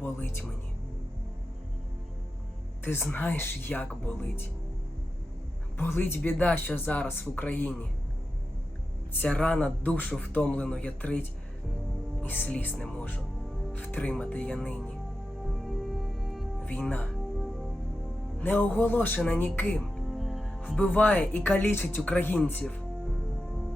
болить мені. Ти знаєш, як болить. Болить біда, що зараз в Україні. Ця рана душу втомлену ятрить, і сліз не можу втримати я нині. Війна не оголошена ніким, вбиває і калічить українців.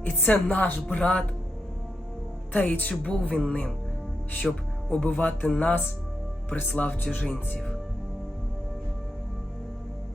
І це наш брат. Та й чи був він ним, щоб убивати нас, прислав чужинців?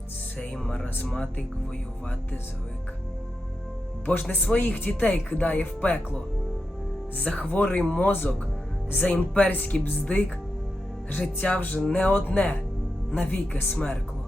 Цей маразматик воювати звик. Бо ж не своїх дітей кидає в пекло. За хворий мозок, за імперський бздик, життя вже не одне навіки смеркло.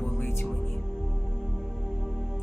Болить мені.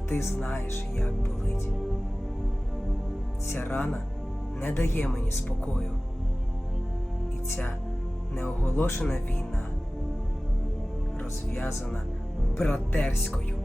Ти знаєш, як болить. Ця рана не дає мені спокою. І ця неоголошена війна розв'язана братерською